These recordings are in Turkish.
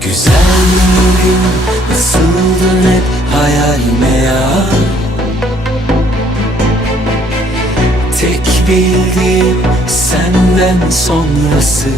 Güzelliğin nasıldın hep hayalime ya? Tek bildiğim senden sonrası.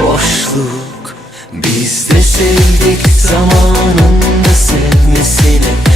Boşluk Biz de sevdik zamanında sevmesini.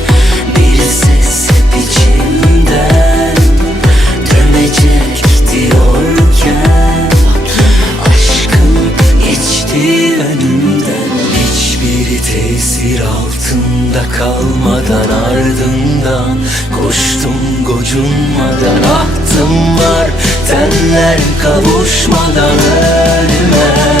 değil önümden Hiçbiri tesir altında kalmadan ardından Koştum gocunmadan. Ahtım var Tenler kavuşmadan ölmez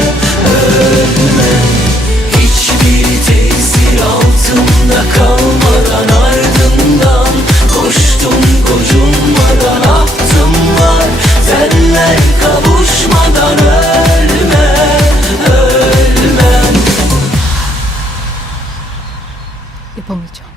Yapamayacağım.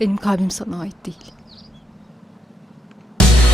Benim kalbim sana ait değil.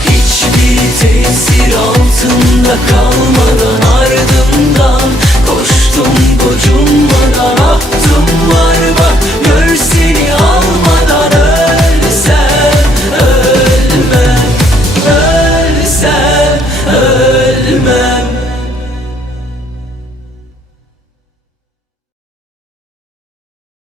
Hiçbir tesir altında kalmadan ardımdan Koştum gocunmadan ahtım var bak